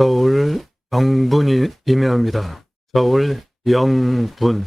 서울 영분이 임해합니다. 서울 영분.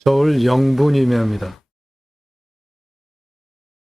서울 영분 임해합니다.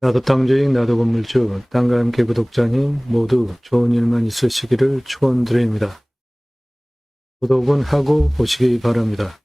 나도 땅주인 나도 건물주 땅과 함께 구독자님 모두 좋은 일만 있으시기를 축원드립니다. 구독은 하고 보시기 바랍니다.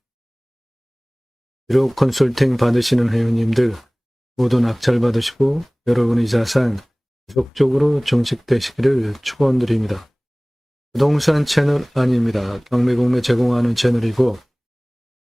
비록 컨설팅 받으시는 회원님들 모두 낙찰 받으시고 여러분의 자산 지속적으로 정식되시기를 축원드립니다. 부동산 채널 아닙니다. 경매공매 제공하는 채널이고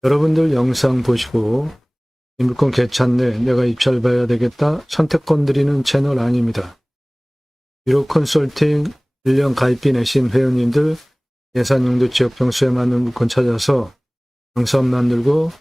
여러분들 영상 보시고 이 물건 괜찮네 내가 입찰 봐야 되겠다 선택권 드리는 채널 아닙니다. 비록 컨설팅 1년 가입비 내신 회원님들 예산 용도 지역 평수에 맞는 물건 찾아서 영상 만들고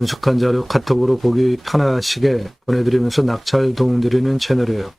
분석한 자료 카톡으로 보기 편하시게 보내드리면서 낙찰 도움드리는 채널이에요.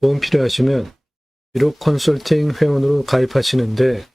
도움 필요하시면 비록 컨설팅 회원으로 가입하시는데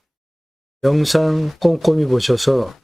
영상 꼼꼼히 보셔서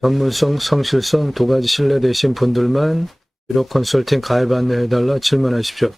전문성, 성실성 두 가지 신뢰되신 분들만 비록 컨설팅 가입 안내해달라 질문하십시오.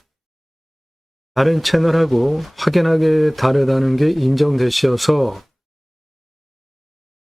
다른 채널하고 확연하게 다르다는 게 인정되셔서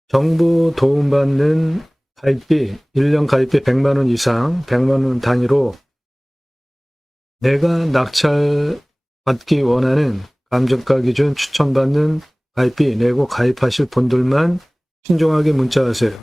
정부 도움받는 가입비, 1년 가입비 100만원 이상, 100만원 단위로 내가 낙찰 받기 원하는 감정가 기준 추천받는 가입비 내고 가입하실 분들만 신중하게 문자하세요.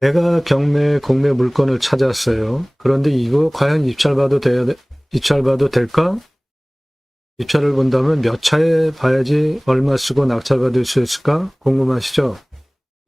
내가 경매 공매 물건을 찾았어요. 그런데 이거 과연 돼- 입찰봐도 될까? 입찰을 본다면 몇 차에 봐야지 얼마 쓰고 낙찰받을 수 있을까? 궁금하시죠?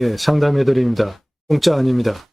예, 상담해 드립니다. 공짜 아닙니다.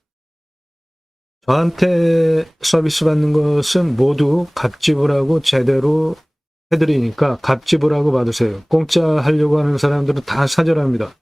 저한테 서비스 받는 것은 모두 값지불하고 제대로 해드리니까 값지불하고 받으세요. 공짜 하려고 하는 사람들은 다 사절합니다.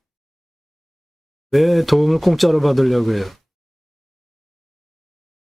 왜 도움을 공짜로 받으려고 해요?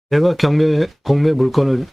내가 경매, 공매 물건을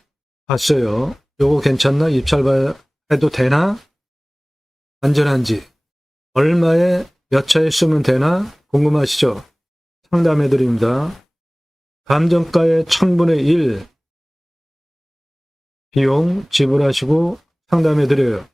봤어요. 요거 괜찮나? 입찰 봐- 해도 되나? 안전한지. 얼마에 몇 차에 쓰면 되나? 궁금하시죠? 상담해 드립니다. 감정가의 1000분의 1 비용 지불하시고 상담해 드려요.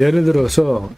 예를 들어서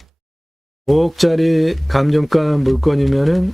5억짜리 감정가 물건이면은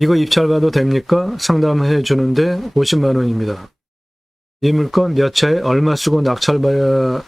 이거 입찰 봐도 됩니까? 상담해 주는데 50만 원입니다. 이 물건 몇 차에 얼마 쓰고 낙찰 봐야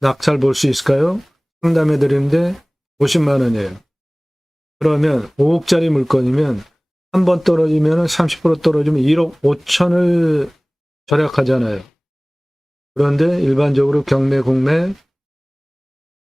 낙찰 볼 수 있을까요? 상담해 드리는데 50만 원이에요. 그러면 5억짜리 물건이면 한 번 떨어지면 30% 떨어지면 1억 5천을 절약하잖아요. 그런데 일반적으로 경매, 공매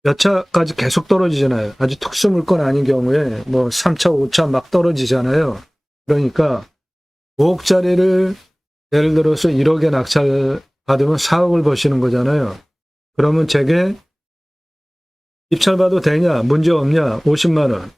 몇 차까지 계속 떨어지잖아요. 아주 특수 물건 아닌 경우에 뭐 3차, 5차 막 떨어지잖아요. 그러니까 5억짜리를 예를 들어서 1억에 낙찰 받으면 4억을 버시는 거잖아요. 그러면 제게 입찰 봐도 되냐? 문제 없냐? 50만 원.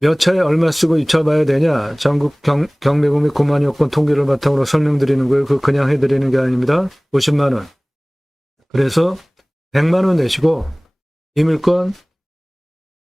몇 차에 얼마 쓰고 입찰 봐야 되냐? 전국 경, 경매구매 9만여 건 통계를 바탕으로 설명드리는 거예요. 그 그냥 해드리는 게 아닙니다. 50만 원. 그래서 100만 원 내시고 이 물건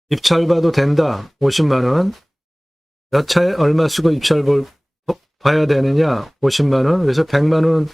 입찰 봐도 된다. 50만 원. 몇 차에 얼마 쓰고 입찰 볼, 봐야 되느냐? 50만 원. 그래서 100만 원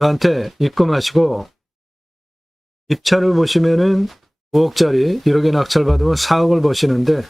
저한테 입금하시고 입찰을 보시면은 5억짜리 1억에 낙찰 받으면 4억을 버시는데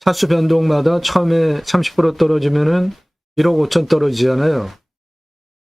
차수 변동마다 처음에 30% 떨어지면은 1억 5천 떨어지잖아요.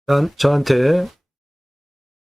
난- 저한테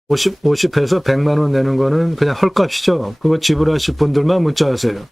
50, 50해서 100만 원 내는 거는 그냥 헐값이죠. 그거 지불하실 분들만 문자 하세요.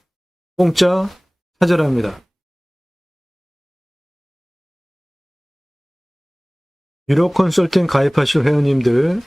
공짜 하절합니다. 유료 컨설팅 가입하실 회원님들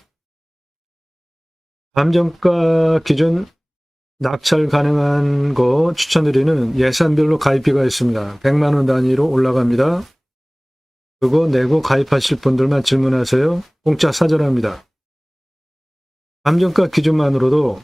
감정가 기준 낙찰 가능한 거 추천드리는 예산별로 가입비가 있습니다. 100만 원 단위로 올라갑니다. 그거 내고 가입하실 분들만 질문하세요. 공짜 사절합니다. 감정가 기준만으로도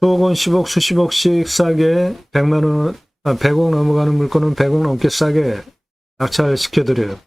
원, 10억, 수십억씩 싸게 100만 원, 아, 100억 넘어가는 물건은 100억 넘게 싸게 낙찰 시켜드려요.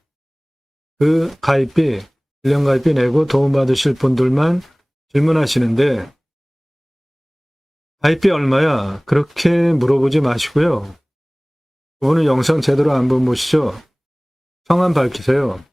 그 가입비, 1년 가입비 내고 도움받으실 분들만 질문하시는데 가입비 얼마야? 그렇게 물어보지 마시고요. 오늘 영상 제대로 안 본 보시죠? 성함 밝히세요.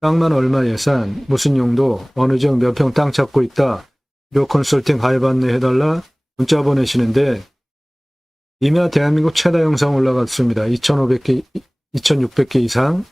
땅만 얼마 예산, 무슨 용도, 어느 지역 몇 평 땅 찾고 있다. 료 컨설팅 가입 안내 해달라 문자 보내시는데 이미 대한민국 최다 영상 올라갔습니다. 2,500개, 2,600개 이상.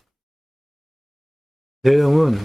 내용은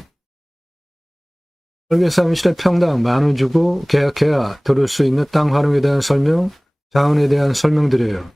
설계사무실에 평당 만원 주고 계약해야 들을 수 있는 땅 활용에 대한 설명, 자원에 대한 설명드려요.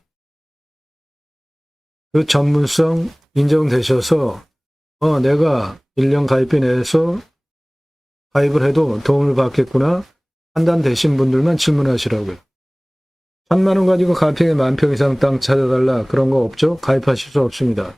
그 전문성 인정되셔서 어 내가 1년 가입비 내에서 가입을 해도 도움을 받겠구나 판단되신 분들만 질문하시라고요. 천만 원 가지고 가평에 만평 이상 땅 찾아달라 그런 거 없죠? 가입하실 수 없습니다.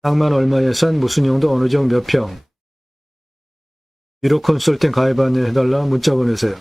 땅만 얼마 예산 무슨 용도 어느 지역 몇 평. 유로 컨설팅 가입 안내해달라 문자 보내세요.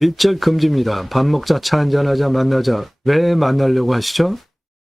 일절 금지입니다. 밥 먹자 차 한잔하자 만나자 왜 만나려고 하시죠?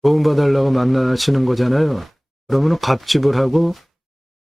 도움받으려고 만나시는 거잖아요. 그러면 값 지불하고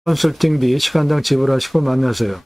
컨설팅비 시간당 지불하시고 만나세요.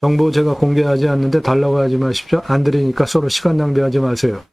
정보 제가 공개하지 않는데 달라고 하지 마십시오. 안 드리니까 서로 시간 낭비하지 마세요.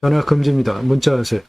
전화 금지입니다. 문자 하세요.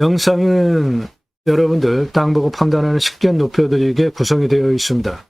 영상은 여러분들 땅 보고 판단하는 식견 높여드리게 구성이 되어 있습니다.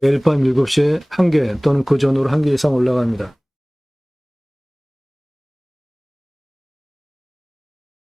매일 밤 7시에 한 개 또는 그 전후로 한 개 이상 올라갑니다.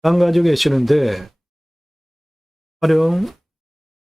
땅 가지고 계시는데 활용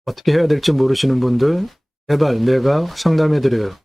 어떻게 해야 될지 모르시는 분들 개발, 매각 상담해 드려요.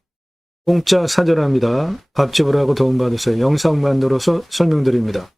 공짜 사절합니다. 값 지불하고 도움받으세요. 영상 만들어서 설명드립니다.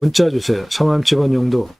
문자 주세요. 성함 직원 용도.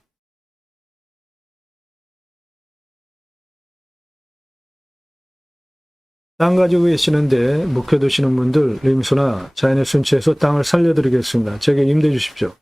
땅 가지고 계시는데 묵혀두시는 분들 림수나 자연의 순치에서 땅을 살려드리겠습니다. 제게 임대 주십시오.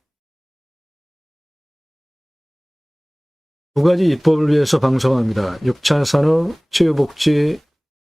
두 가지 입법을 위해서 방송합니다. 6차 산업 치유복지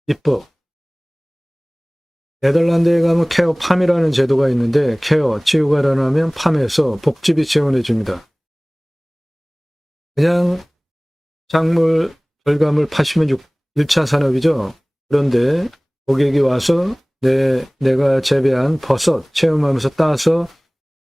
입법. 네덜란드에 가면 케어 팜이라는 제도가 있는데 케어, 치유가 일어나면 팜에서 복지비 지원해 줍니다. 그냥 작물, 결과물 파시면 6, 1차 산업이죠. 그런데 고객이 와서 내, 내가 재배한 버섯 체험하면서 따서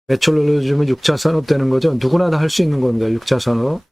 매출 올려주면 6차 산업 되는 거죠. 누구나 다 할 수 있는 겁니다. 6차 산업.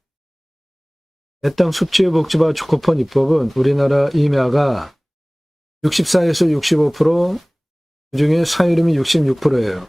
내땅 숲지유복지바 주쿠폰 입법은 우리나라 임야가 64에서 65%, 그 중에 사유림이 66%예요.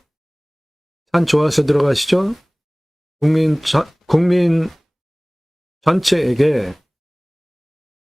산 좋아서 들어가시죠? 국민, 전, 국민 전체에게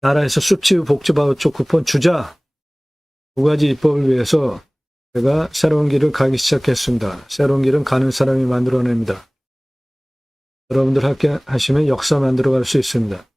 나라에서 숲지유 복지바 주쿠폰 주자 두 가지 입법을 위해서 제가 새로운 길을 가기 시작했습니다. 새로운 길은 가는 사람이 만들어냅니다. 여러분들 함께 하시면 역사 만들어갈 수 있습니다.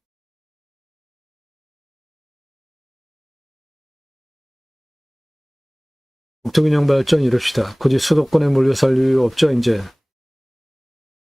국토균형 발전 이룹시다. 굳이 수도권에 몰려 살 이유 없죠, 이제.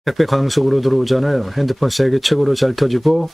택배 광속으로 들어오잖아요. 핸드폰 세계 최고로 잘 터지고,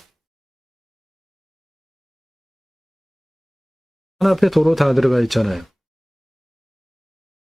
한 앞에 도로 다 들어가 있잖아요.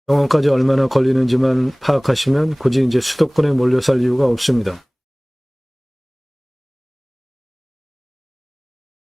병원까지 얼마나 걸리는지만 파악하시면 굳이 이제 수도권에 몰려 살 이유가 없습니다.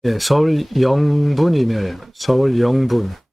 예, 서울 영분 이메일, 서울 영분.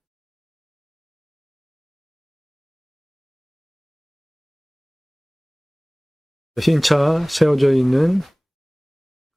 흰차 세워져 있는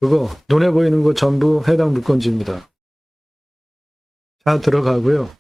그거 눈에 보이는 거 전부 해당 물건지입니다. 차 들어가고요.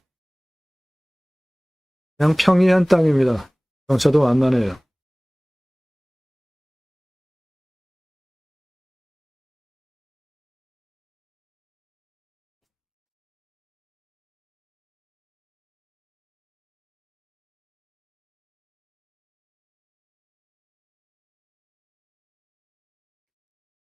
그냥 평이한 땅입니다. 경사도 완만해요.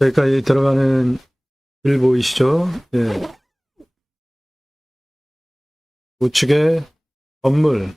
저기까지 들어가는 길 보이시죠? 예. 우측에 건물,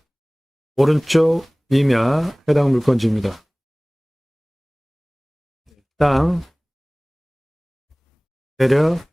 오른쪽 임야 해당 물건지입니다. 땅, 대략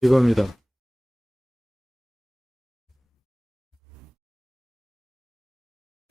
이겁니다.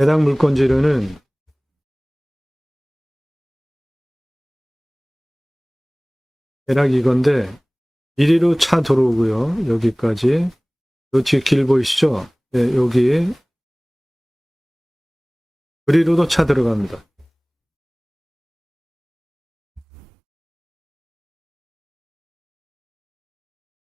해당 물건지로는 대략 이건데 이리로 차 들어오고요. 여기까지 요 뒤에 길 보이시죠? 네, 여기 그리로도 차 들어갑니다.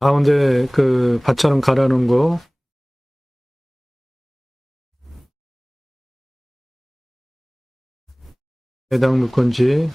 가운데 그 밭처럼 갈아놓은 거 해당 물건지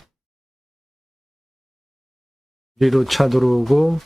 그리로 차 들어오고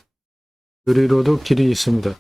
그리로도 길이 있습니다.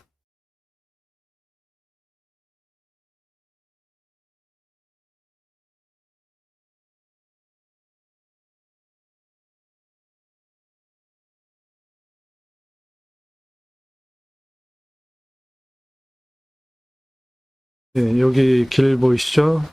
네, 여기 길 보이시죠?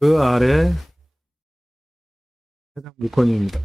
그 아래 해당 물건입니다.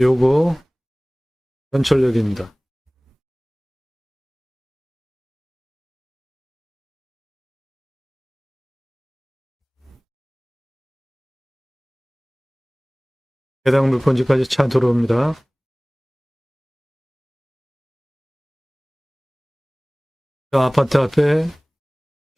요거 전철역입니다. 해당 물건지까지 차 들어옵니다. 저 아파트 앞에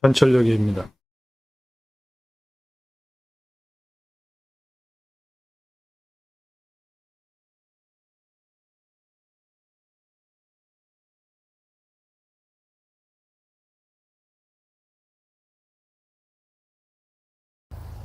전철역입니다.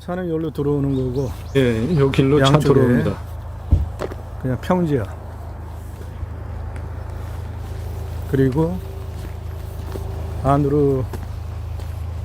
차는 여기로 들어오는 거고 예, 요 길로 차 양쪽에. 들어옵니다. 그냥 평지야. 그리고 안으로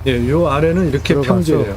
예, 요 아래는 이렇게 들어가서 평지예요.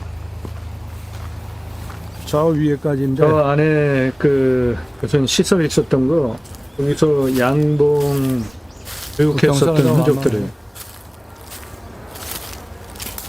저 위에까지인데 저 안에 그 무슨 시설이 있었던 거 여기서 양봉 교육했었던 흔적들이.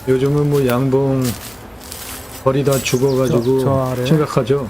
요즘은 뭐 양봉 거리 다 죽어가지고 저- 저 아래. 심각하죠.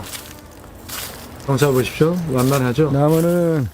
경사 보십시오. 완만하죠. 나무는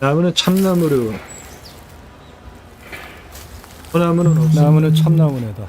나무는 참나무로 소나무는 없어요. 나무는 참나무네다.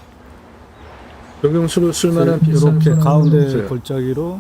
조경수로 쓸만한 비싼 이렇게 소나무는 가운데 없어요. 골짜기로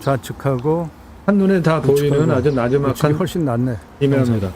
좌측하고 한눈에 다 보이는 아주 이쪽이 나지막한 훨씬 낫네. 임야입니다.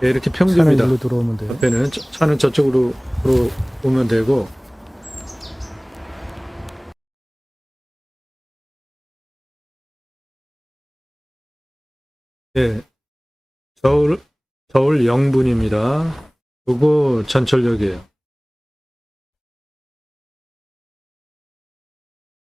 네, 이렇게 차는 평지입니다. 일로 들어오면 돼. 앞에는 저- 차는 저쪽으로 들어오면 되고 네, 서울 서울 영분입니다. 그거 전철역이에요.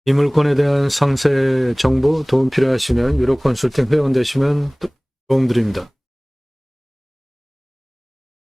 이 물건에 대한 상세 정보 도움 필요하시면 유로 컨설팅 회원 되시면 도- 도움 드립니다.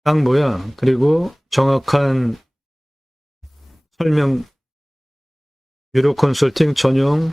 땅 모양 그리고 정확한 설명 유로 컨설팅 전용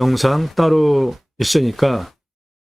영상 따로 있으니까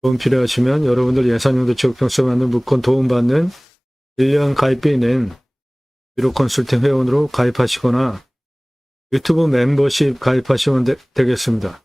도움 필요하시면 여러분들 예산용도 지역평수 만든 물건 도움받는 1년 가입비 낸 유로 컨설팅 회원으로 가입하시거나 유튜브 멤버십 가입하시면 되, 되겠습니다.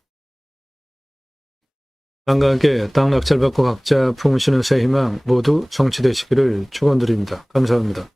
함께 땅 낙찰받고 각자 품으시는 새 희망 모두 성취되시기를 축원드립니다. 감사합니다.